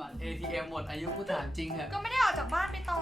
บัตร ATM หมดอายุกูถามจริงเหอะก็ไม่ได้ออกจากบ้านไปต่อ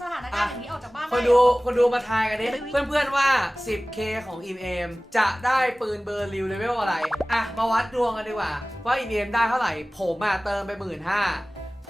สถานการณ์อย่างนี้ออกจากบ้านคนดูคนดูมาทายกันดิเพื่อนๆว่า 10K ของอิมเอมจะได้ปืนเบอร์ริวเลเวลอะไร อะ มาวัดดวงกันดีกว่า ว่าอิมเอมได้เท่าไหร่ ผมอะเติมไปหมื่นห้า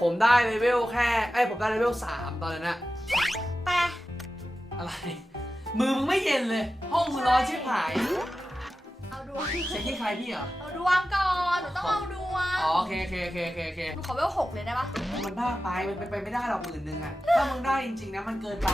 ผมได้เลเวลแค่ไอ้ยผมได้เลเวล3ตอนนั้นอะไปอะไร มือมึงไม่เย็นเลย ห้องมึงร้อนชิบหายเอา ดวง เช็คที่ใครพี่เหรอ เอาดวงก่อน หนูต้องเอาดวง อ๋อโอเคโอเคโอเคโอเคโอเค หนูขอเวลหกเลยได้ปะมันบ้าไป มันเป็นไปไม่ได้หรอกหมื่นหนึ่งอะถ้ามึงได้จริงๆนะมันเกินไป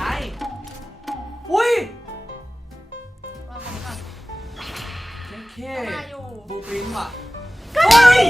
อุ้ยวางไว้ก่อนโอเคมาอยู่ บูปรินท์ว่ะเฮ้ย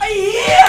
ไอ้เหี้ย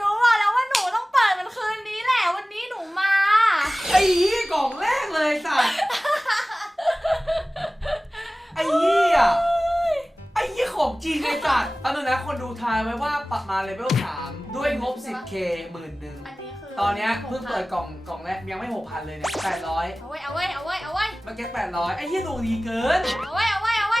จริงไอ้สัตว์เอาดูนะคนดูทายไว้ว่าปรับมาเลเวล3ด้วยงบ 10k หมื่นหนึ่งอันนี้คือตอนเนี้ยเพิ่งเปิดกล่องกล่องแรกยังไม่ 6,000 เลยเนี่ย800เอาไว้เอาไว้เอาไว้เอาไว้เมื่อกี้800ไอ้เหี้ยดูดีเกิน เอาไว้เอาไว้เอาไว้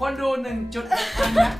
คนดู1.6พันนะ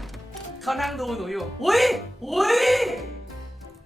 เขานั่งดูหนูอยู่ อุ้ยอุ้ย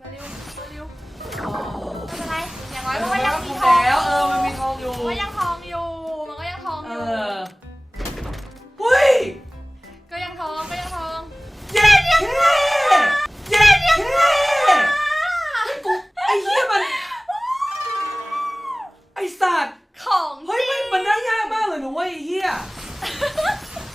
มาเร็วมาเร็วอ๋อไม่เป็นไรอย่างน้อยเอมันอก็ยังมันมีมีทองแล้วเออมันมีทองอยู่มันก็ยังทองอยู่มันก็ยังทองเออยู่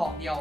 บอกเดียว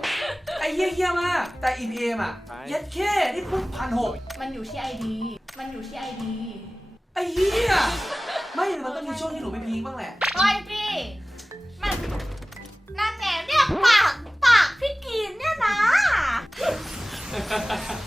ไอ้เหี้ยเหี้ยมาก แต่อินเอมอะเย็ดแค่ที่พุ่งพันหกมันอยู่ที่ไอดี มันอยู่ที่ไอดีไอ้เหี้ยไม่มันต้องมีช่วงที่หนูไม่พีคบ้างแหละก้อยพี่ มันนั่นแหละเนี่ยปากปากพี่กีนเนี่ยนะ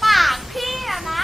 ปากพี่อะนะ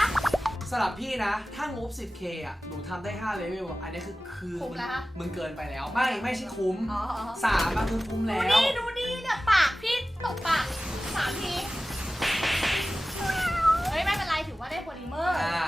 สำหรับพี่นะ ถ้างบ 10k อะ หนูทำได้ 5 เลเวลอะอันนี้คือคือคุ้มแล้วฮะมึงเกินไปแล้ว ไม่ ไม่ใช่คุ้มอ๋ออ๋อสามอะคือคุ้มดูแล้วนี่ ดูนี่เนี่ยปากพี่ ตกปากสามทีเฮ้ยไม่เป็นไรถือว่าได้โพลิเมอร์อ่า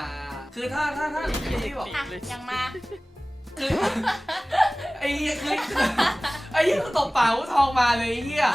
คือถ้าถ้าถ้าพี่บอกอะยังมา คือไอ้เหี้ยคือไอ้เหี้ยคือตบปากกูทองมาเลยไอ้เหี้ย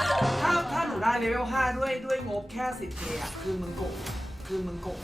ถ้าถ้าหนูได้เลเวล5ด้วยด้วยงบแค่ 10k อะคือมึงโกงคือมึงโกง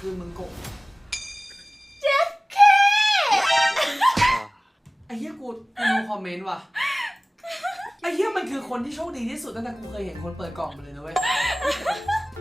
คือมึงโกงเจ็ดเคไอ้เหี้ยกูกูโนคอมเมนต์ว่ะ ไอ้เหี้ยมันคือคนที่โชคดีที่สุดตั้งแต่กูเคยเห็นคนเปิดกล่องมาเลยนะเว้ย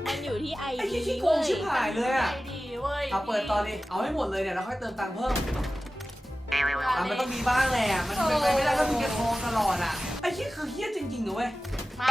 มันอยู่ที่ไอไอ้ดีเหี้ยขี้โกเว้งยชิบหายเลยอะใจดีเว้ยเอาเปิดตอนนี้เอาให้หมดเลยเนี่ยแล้วค่อยเติมตังค์เพิ่มอะมันต้องมีบ้างแหละมันเป็นไปไม่ได้ก็มีกระทองตลอดอะไอ้เหี้ยคือเหี้ยจริงๆนะเว้ย มา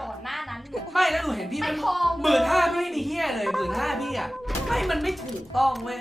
ก่อนหน้านั้นไม่แล้วหนูเห็นพี่มันไม่พอ หมื่นห้าพี่ไม่มีเหี้ยเลยหมื่นห้าพี่อะไม่มันไม่ถูกต้องเว้ย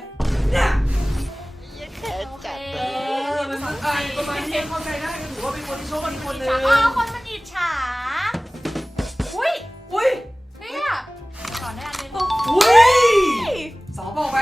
เนี่ยแค่จัดเออมันมันอะไรประมาณนี้เข้าใจได้ก็ถือว่าเป็นคนที่โชคดีคนหนึ่งเออคนมันอิจฉาอุ้ยอุ้ยเนี่ยก่อนได้อันหนึงอุ้ยสองบอกไหม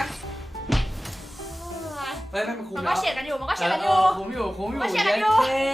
เฮ้ยไม่มันคุ้มมันแล้ก็วเฉียดกันอยู่มันก็เอเฉียดอกันอเอยู่อคุ้มอยู่คุ้มอยู่มันเฉียดเย้กันอยู่เท่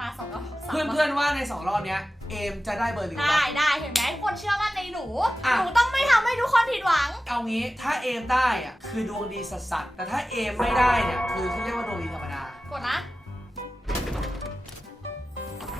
มาสองรอบสามเพื่อนเพื่อนๆว่าในสองรอบเนี้ย เอมจะได้เบอร์หนึ่งได้ปะ ได้เห็นไหมคนเชื่อมั่นในหนู อะ หนูต้องไม่ทำให้ทุกคนผิดหวัง เอางี้ถ้าเอมได้อะคือดวงดีสัสๆแต่ถ้าเอมไม่ได้เนี่ยคือที่เรียกว่าดวงดีธรรมดากดนะ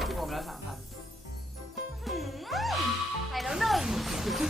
ที่ผมแล้วสามพันหืมไปแล้วหนึ่ง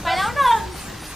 ไปแล้วหนึ่ง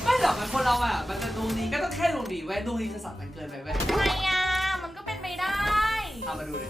ไม่หรอกมันคนเราอะมันจะดวงดีก็ต้องแค่ดวงดีเว้ยดวงดีสัสๆมันเกินไปเว้ยทำไมอะมันก็เป็นไปได้ เอามาดูดิ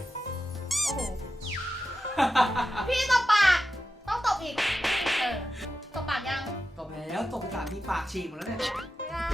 โอ้โห พี่ตบปาก กอีกตบปากยังตบแล้วตบไปสามทีปากฉีกหมดแล้วเนี่ยไม่ได้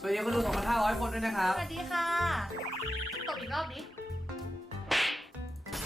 สวัสดีคนดู2,500 คนด้วยนะครัสวัสดีค่ะ ตบอีกรอบดิ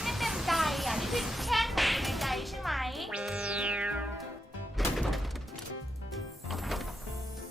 ไม่เต็มใจอะ นี่คือแค่ตบอยู่ในใจใช่ไหม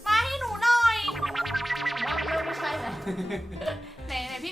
มาให้หนูหน่อยหนูว่าเริ่มไม่ใช่แล้ว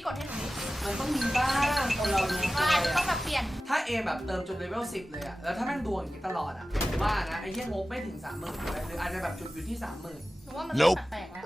กดให้หนูนิดมันต้องมีบ้างคนเรารู้ว่าอาจจะต้องแบบเปลี่ยน ถ้าเอมแบบเติมจนเลเวล10 เลยอะแล้วถ้าแม่งดวงอย่างนี้ตลอดอะผมว่านะไอ้เหี้ยงบไม่ถึง3 0,000เลยหรืออาจจะแบบจุดอยู่ที่30,000หนูว่ามันต้องแปลกๆแล้ว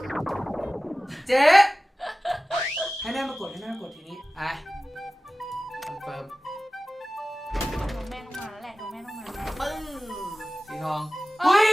เจ๊ให้แม่มากดให้แม่มากดทีนี้อะคอนเฟิร์มดวงแม่ต้องมาแล้วแหละดวงแม่ต้องมาแล้วปึ้งสีทองเฮ้ย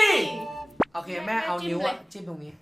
โอเคแม่เอาแม่จิ้มนิ้วเลอะยจิ้มตรงนี้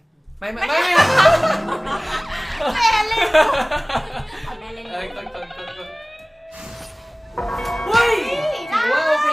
ไม่ไม่ไม่ไม่ แม่เล่นเอาแม่เล่นเอ้ยกดกดกดกดเฮ้ยถือว่าโอเค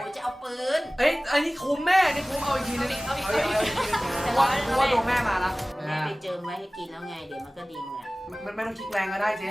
โอ้ยจะเอาปืน เอ้ยอันนี้คุ้มแม่อันนี่คุ้มเอาอีกทีนึงเอาอีกเอาเอาอีกอีกเอาอีกเพราะว่าเพราะว่าดวงแม่มาละแม่ไปเจิมไว้ให้กินแล้วไง เดี๋ยวมันก็ดีมึงอะมันไม่ต้องคิดแรงก็ได้เจ๊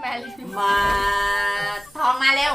แม่เล่นมาทองมาเร็ว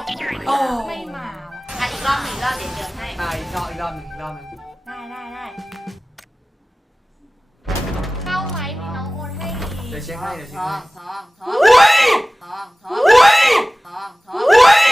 โอ้ไม่มาว่ะอะอีกรอบหนึ่งอีกรอบเดี๋ยวเจิมให้ อะอีกรอบอีกรอบหนึ่งอีกรอบหนึ่ง เดี๋ยวเช็คให้เดี๋ยวเช็คทอให้งทองทองอุ้ยทองทองอุ้ยทองทองอุ้ย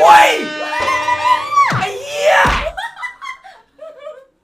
อุ้ยไอ้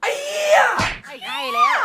ไอ้เหี้ยให้ให้แล้ว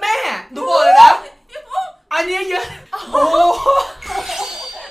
แม่ดูบอกเลยนะ อันนี้เยอะโอ้โห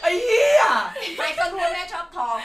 ไอ้เหี้ยไม่ก็รู้แม่ชอบทอง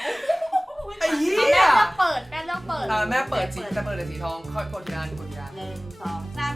ไอ้เหี้แม่เลือกเปิดแม่เลือกเปิดอ่าแม่เปิดสีแต่เปิดแต่สีทองค่อยกดทีละอันกดทีละอันหนึ่งสองสาม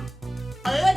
ปืน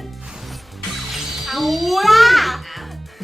เอาอุ้ยอ้าว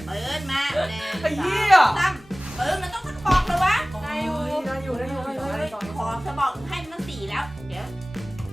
ปืนมาหนึ่งไอ้เหี้ยสองสามปืนมันต้องกระบอกเลยวะได้อยู่ได้อยู่ได้อยู่ได้อยู่ได้อยู่ขอจะบอกให้มันตั้งสี่แล้ว เดี๋ยว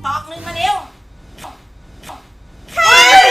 ตอกหนึ่งมาเร็วเฮ้ย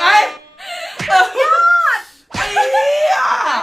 ไอ้ยอดไอ้เหี้ย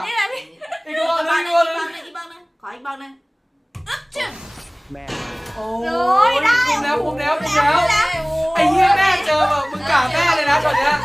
นี่แหละพี่อีกรอบหนึงอีกรอบหนึงอีกบ้างนึงขออีกบ้างนึงอึ๊บชึ่งโอ้ยได้ภูมิแล้วภูมิแล้วภูมิแล้ว ไอ้เหี้ยแม่ เจอแบบมึงกล่าวแม่เลยนะตอนเนี้ย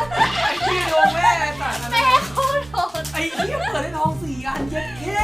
ไอ้เหี้ยโดนแม่ไอ้สัตว์แม่โคตรโหดไอ้เหี้ยเปิดให้ทองสี่อันเย็ดเท่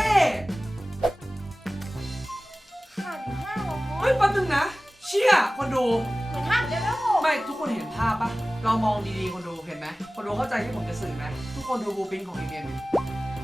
หันห้าร้อยเฮ้ยแป๊บนึงนะ เชี่ยคนดูเหมือนหันได้แล้วโหไม่ทุกคนเห็นภาพปะลองมองดีๆคนดูเห็นไหมคนดูเข้าใจที่ผมจะสื่อไหมทุกคนดูบูปินของอีเมล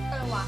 เออว่ะ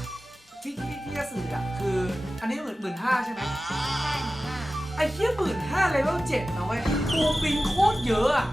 ที่ที่ที่จะสื่ออะคือ อันนี้หมื่นหมื่นห้าใช่ไหมใช่เหมือนห้าไอ้เหี้ยหมื่นห้าเลเวลเจ็ดนะเว้ยบูปินโคตรเยอะอะ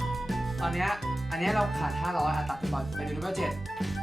ตอนเนี้ยอันเนี้ยเราขาด 500อะตัดไปก่อนไปดูเลเวลเจ็ด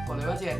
กดเลเวลเจ็ด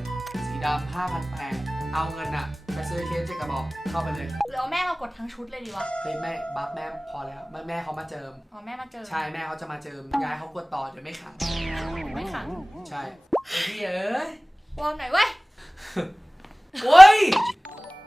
สีดำห้าพันแปดเอาเงินอะไปซื้อเคสเจ็ดกระบอกเข้าไปเลยหรือเอาแม่มากดทั้งชุดเลยดีวะเฮ้ยแม่บัฟแม่พอแล้วแม่แม่เขามาเจิม อ๋อแม่มาเจอใช่แม่เขาจะมาเจิมย้ายเขากดต่อเดี๋ยวไม่ขังไม่ขังใช่ไอ้เหี้ยเอ้ยวอร์มหน่อยเว้ยโอ้ย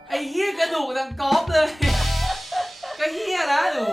ไอ้เหี้ยกระดูกดังกอล์ฟเลย ก็เหี้ยนะหนู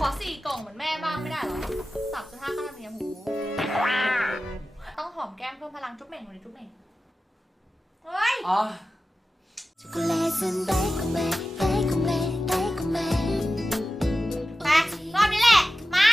ขอสี่กล่องเหมือนแม่บ้างไม่ได้เหรอสับจะท่าข้างเรรมเนียมหูต้องหอมแก้มเพิ่มพลังจุ๊บเหม่งเลยจุ๊บเหม่งเฮ้ย อ๋อไปรอบนี้แหละ มา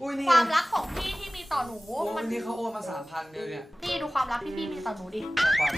อุยนี่ความรักของพี่ที่มีต่อหนูมันนี่เขาโอนมาสามพันเดียวเนี่ยนี่ดูความรักที่พี่มีต่อหนูดิ ความ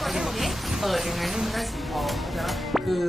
กดให้หนูดิ เปิดยังไงให้มันได้สีทองเข้าใจปะคือ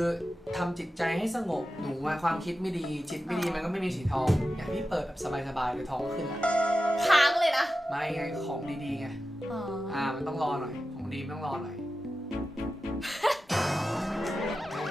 ทำจิตใจให้สงบหนูว่าความคิดไม่ดี จิตไม่ดีมันก็ไม่มีสีทอง อย่างพี่เปิดแบบสบายๆเลยทองก็ขึ้นละค้างเลยนะไม่ไงของดีๆไงอ๋ออ่ามันต้องรอหน่อย ของดีมันต้องรอหน่อย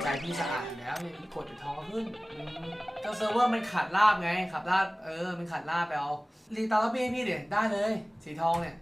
ใจพี่สะอาดอยู่แล้วมีกดอยู่ท้องก็ขึ้นอืมก็เซิร์ฟเวอร์มันขาดลาบไงขาดลาบเออมันขาดลาบไปเอารีตาร์พี่ให้พี่เดี๋ยวได้เลย สีทองเนี่ย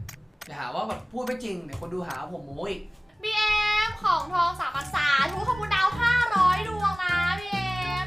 อย่าหาว่าแบบพูดไม่จริงเดี๋ยวคนดูหาว่าผมโม้อีก บีเอ็มของทองสามพันสาธุขอบคุณดาวห้าร้อยดวงนะบีเอ็ม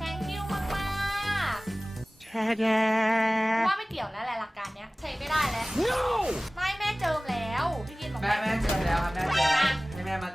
thank you มากมากๆว่าไม่เกี่ยวแล้วแหละหลักการเนี้ยใช้ไม่ได้แล้ว ไม่แม่เจิมแล้วพี่กินบอกแม่แม่เจอแล้วครับแม่เจอแล้วให้แม่มา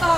โอ้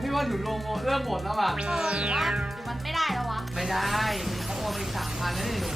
พี่ว่าหนูลงเริ่มหมดแล้วอะเออหรือว่าหรือมันไม่ได้แล้ววะ ไม่ได้มีเขาโอนไปสามพันแล้วนี่หนู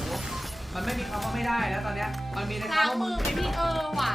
มันไม่มีคำว่าไม่ได้แล้วตอนเนี้ยมันมีแต่ล้างคำว่ามืมึองไหมพี่เออว่ะ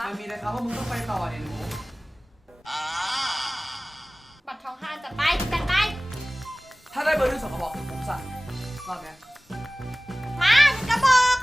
วะ มันมีแต่คำว่ามึงต้องไปต่อเนี่ยหนูบัตรทองห้าจัดไปจัดไป ถ้าได้เบอร์ที่สองกระบอกคือผมสั่งรอบเนี้ยมาหนึ่งกระบอก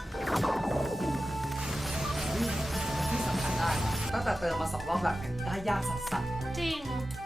ที่สำคัญได้ตั้งแต่เติมมาสองรอบหลังเนี่ยได้ยากสัสสัสจริง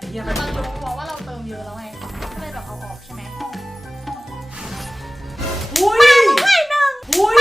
เฮียแต่มันมันรู้เพราะว่าเราเติมเยอะแล้วไงก็เลยแบบเอาออกใช่ไหมอุ้ยอุ้ย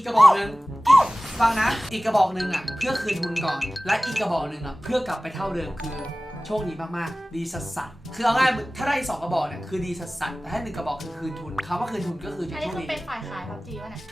อีกกระบอกหนึ่งอีกฟังนะ อีกกระบอกหนึ่งอะ เพื่อคืนทุนก่อน และอีกกระบอกหนึ่งอะ เพื่อกลับไปเท่าเดิมคือ โชคดีมากๆ ดีสัสสัสๆคือเอาง่ายๆถ้าได้สองกระบอกเนี่ยคือดีสัสสัสๆแต่ถ้าหนึ่งกระบอกคือคืนทุนคำว่าคืนทุนก็คือจะอันโชนี้คคือดีเป็นฝ่ายขายพับจีวะเนี่ย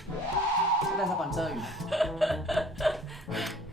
ฉันได้สปอนเซอร์อยู่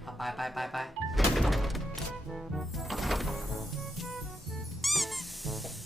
เอาไปไปไปไป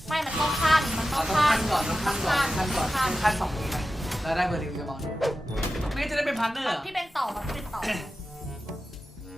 ไม่มันต้องขั้นมันต้เอาองต้องขั้ขั้นนก่อนต้องขั้นก่อนขั้นก่อนขั้นขั้นสองนี้ไปแล้วได้เบอร์หนึ่งกระบอกหนึ่งไม่งั้ นจะได้เป็นพาร์ทเนอร์เหรอพี่เป็นต่อแบบพี่เป็นต่อ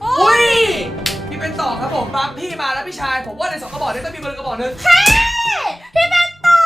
อุ้ยพี่เป็นต่อครับผมบังพี่มาแล้วพี่ชาย ผมว่าในสองกระบอกนี้ต้องมีเบอร์กระบอกหนึ่งพี่เป็นต่อ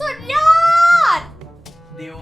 สุดยอดดิว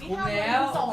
นี่คุ้มทำแล้วส่ง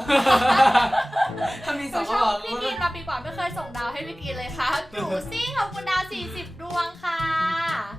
ถ้ามีหสนูองกชระอบอกบพี่กินมาปีกว่าไม่เคยส่งดาวให้พี่กินเลยค่ะหนูซิ่งขอบคุณดาว 40 ดวงค่ะ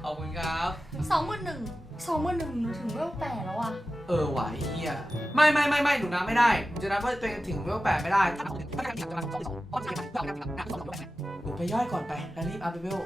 ขอบคุณครับสองหมื่นหนึ่งสองหมื่นหนึ่งหนูถึงเวลแปดแล้วอะ เออไหวเฮียไม่ไม่ไม่ไม่หนูนับไม่ได้หนูจะนับว่าตัวเองถึงเวลแปดไม่ได้ถ้าถ้าการถึงจะมาสองสองเพราะจะการถึงจะมาสองสองหนูไปย่อยก่อนไปแล้วรีบอัพเวล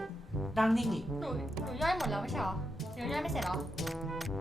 ดังนิ่งอีกหนูหนูย่อยหมดแล้วไม่ใช่เหรอหนูย่อยไม่เสร็จเหรอ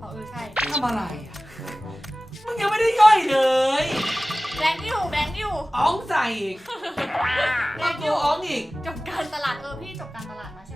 อ๋อเออใช่ทำอะไรอะมึงยังไม่ได้ย่อยเลยแบงค์อยู่แบงค์อยู่อ้องใส่อีกแล้วกูอ้องอีกจบการตลาดเออพี่จบการตลาดมาใช่ไหม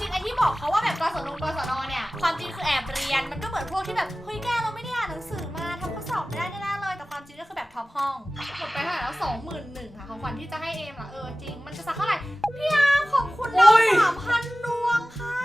จริงๆไอที่บอกเขาว่าแบบกศนกศนเนี่ย ความจริงคือแอบเรียน มันก็เหมือนพวกที่แบบ เฮ้ยแกเราไม่ได้อ่านหนังสือมาทำข้อสอบไม่ได้แน่ๆเลย แต่ความจริงก็คือแบบท็อปห้องหมดไปเท่าไหร่แล้วสองหมื่นหนึ่งค่ะของขวัญที่จะให้เอมอะเออจริง มันจะสักเท่าไหร่ พี่อาร์มขอบคุณเราโอ้ยสามพันดวงค่ะ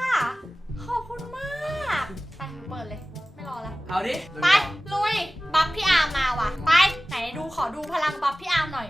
ขอบคุณมากไปเปิดเลย ไม่รอแล้วเอาดิไปลุย บัฟพี่อาร์มมาว่ะ ไปไหนดูขอดูพลังบัฟพี่อาร์มหน่อย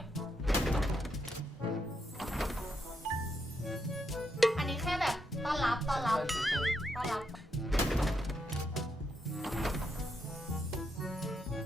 อันนี้แค่แบบ ต้อนรับต้อนรับต้อนรับ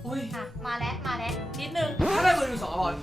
อุ้ยอะมาแล้วมาแล้วนิดนึง ถ้าได้เบอร์หนึ่งสองกระบอก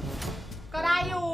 ก็ได้อยู่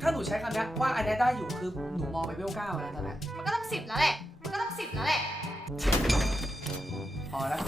ถ้าหนูใช้คำนี้ว่าอันนี้ได้อยู่คือหนูมองไปเวลเก้าแล้วตอนนี้มันก็ต้องสิบแล้วแหละ มันก็ต้องสิบแล้วแหละ พอแล้ว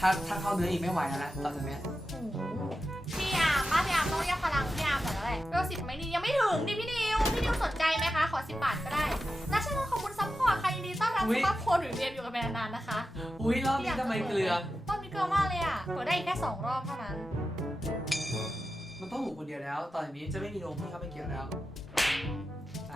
ถ้าถ้าเข้าเนื้ออีกไม่ไหวแล้วนะตอนจากเนี้ยโอ้โหพี่อาร์มป้าพี่อาร์มต้องเรียกพลังพี่อาร์มหน่อยแล้วแหละเวลสิบไหมนี่ยังไม่ถึงดิพี่นิว พี่นิวสนใจไหมคะ ขอสิบบาทก็ได้รัชนนท์ขอบคุณซัพพอร์ตค่ะยินดีต้อนรับครอบครัวหนูเรียนอยู่กับแม่นานๆนะคะ อุ้ยรอบนี้ทำไมเกลือ ตอนนี้เกลือมากเลยอะเปิดได้อีกแค่สองรอบเท่านั้นมันต้องหนูคนเดียวแล้ว ตอนนี้จะไม่มีโรงพี่เข้าไปเกี่ยวแล้วไป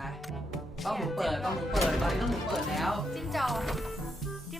ต้องหนูเปิดต้องหนูเปิดตอนนี้ต้องหนูเปิดแล้ว จิ้มจอจิ้ม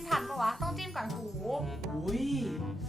ทันปะวะ ต้องจิ้มก่อนหูอุ้ย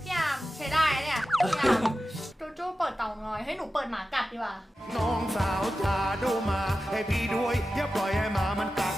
พี่อาร์มใช้ได้นะเนี่ยพี่อาร์มจูจูเปิดเต่างอยให้หนูเปิดหมากัดดีกว่า น้องสาวจ๋าดูมาให้พี่ด้วยอย่าปล่อยให้หมามันกัด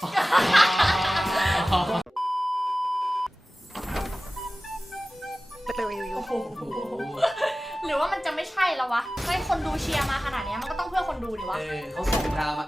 โอ้โหหรือว่ามันจะไม่ใช่แล้ววะให้คนดูเชียร์มาขนาดเนี้ยมันก็ต้องเพื่อคนดูดิวะ เออเขาส่งดาวมา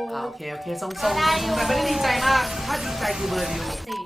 อยู่อ่าโอเคโอเคส่งก็ส่งได้อยู่ แต่ไม่ได้ดีใจมาก ถ้าดีใจคือเบอร์เดียวสี่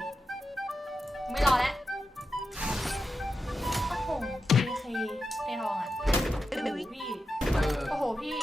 ไม่รอแล้วโอ้โหเคเคเททองอะโอ้โหพี่เออโอ้โหพี่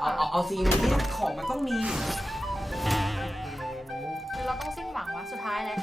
เอาเอาเอาซีนนี้ของมันต้องมีหรือเราต้องสิ้นหวังวะสุดท้ายแล้ว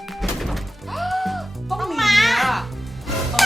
ต้องมีอะเอ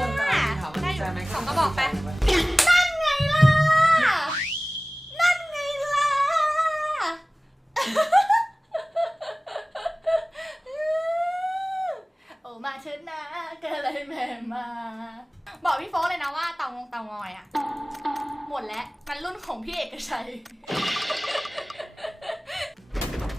อแต่อันนี้ถามว่าดีใจไหมสองกระบอกไปนั่น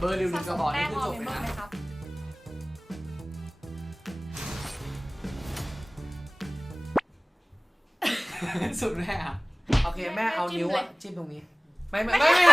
เบอร์เดียวหนึ่งกระบอกนี่คือพอจบเมมเลยเบอร์นะ ไหมครับสุดแม่อะโอเคแม่เอานิ้วอะจิ้มตรงนี้ ไม่ไม่ไม่ไม่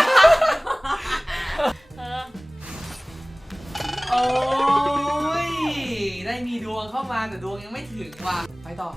เออโอ้ยได้มีดวงเข้ามาแต่ดวงยังไม่ถึงว่ะไปต่อ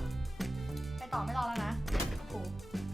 ไปต่อไม่รอแล้วนะโอ้โห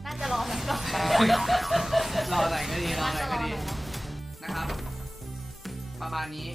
น่าจะรอหน่อยก่อนรอหน่อยก็ดีรอน่าหน่จะอยรก็อหดีน่อยเนาะนะครับ ประมาณนี้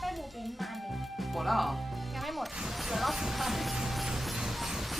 ให้บูปินมาอันหนึ่งหมดแล้วเหรอยังไม่หมด เดี๋ยวรอบสุดท้าย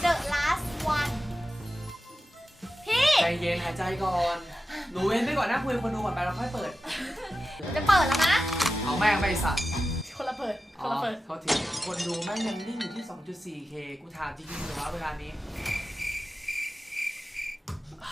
The last one พี่ ใจเย็นหายใจก่อนหนูเว้นไปก่อนนะคุยกับคนดูก่อนไปเราค่อยเปิด จะเปิดแล้วนะ เอาแม่งไปสัตว์คนละเปิดอ๋คอนละเปิด เขาทีคนดูแม่งยังนิ่งอยู่ที่ 2.4k กูถามจริงๆเลยว่าเวลานี้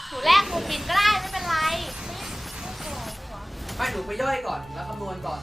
หนูแรกบูปินก็ได้ไม่เป็นไร ไม่ไม่กลัว ไม่หนูไปย่อยก่อนแล้วคำนวณก่อน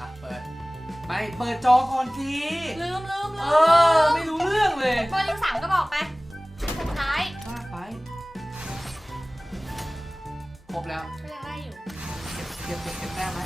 อะ เปิดไปเปิดจอก่อนสิลืมลืมเอลือ มไม่รู้เรื่องเลยเบอร์ลืมสามก็บอกไปสุดท้ายมากไป ครบแล้ว ก็ยังได้อยู่เก็บเก็บเก็บเก็บแต้มไหม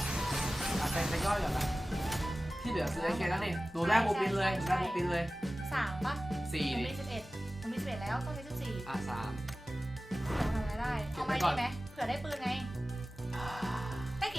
เอาไปไปย่อยก่อนนะที่เหลือซื้อไอ้แค่นั้นเองหนูแรกกูปินเลยหนูแรกกูปินเลยสามปะสี่ผมดิมีสิบเอ็ดผมมีสิบเอ็ดแล้วต้องใช้สิบสี่อะสาม ทำอะไรได้ เอาไว้ดีไหมเผื่อได้ปืนไง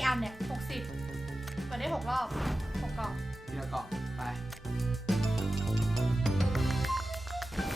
อันเนี่ยหกสิบเปิดได้หกรอบหกกล่อง ทีละกล่องไป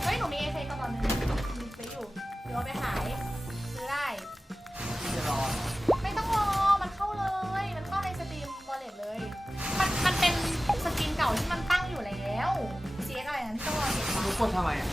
เฮ้ย หนูมีเอฟกระบอกหนึงมีไปอยู่ เดี๋ยวเอาไปขาย ซื้อได้ ที่จะรอไม่ต้องรอ มันเข้าเลย มันเข้าในสตรีมวอลเล็ตเลย มันมันเป็นสกินเก่าที่มันตั้งอยู่แล้วเสียอะไรนะที่ต้องรอเก็บหนูวะกดทำไมอะ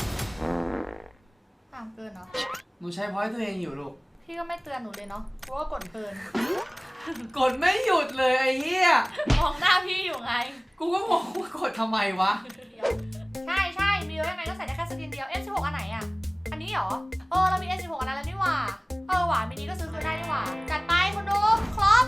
ต่างเกินเนาะ หนูใช้พอยต์ตัวเองอยู่ลูก พี่ก็ไม่เตือนหนูเลยเนาะเพราะว่ากดเกิน กดไม่หยุดเลยไอ้เหี้ย มองหน้าพี่อยู่ไง กูก็งงว่ากดทำไมวะ ใช่ใช่มีไว้ยังไงก็ใส่ได้แค่สกินเดียว F16 อันไหนอะ อันนี้เหรอ เออเรามี F16 อันนั้นแล้วนี่หว่า เออหว่ามินิก็ซื้อซื้อได้นี่หว่า จัดไปคุณดูครบ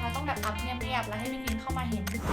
เราต้องแบบอัพเงียบๆแล้วให้พี่กินเข้ามาเห็น ได้คร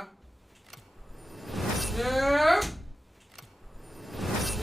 ับเย้เย้เย้ ท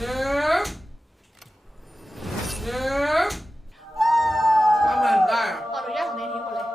ำไมถึงได้อะขออนุญาตของในนี้หมดเลย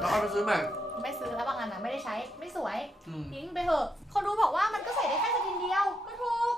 แล้วเอาไปซื้อใหม่ ไม่ซื้อแล้วบางอันนะไม่ได้ใช้ไม่สวยอืม ทิ้งไปเถอะ คนดูบอกว่ามันก็ใส่ได้แค่สกินเดียว ก็ถูก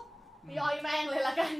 ยอยแม่งเลยละกัน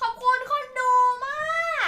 ขอบคุณคนดูมา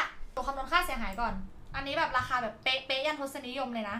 กตัวคำนวณค่าเสียหายก่อน อันนี้แบบราคาแบบเป๊ะๆยันทศนิยมเลยนะ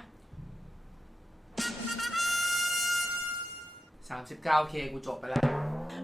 39k กูจบไปแล้ว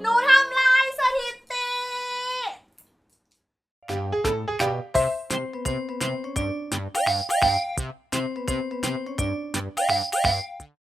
หนูทำ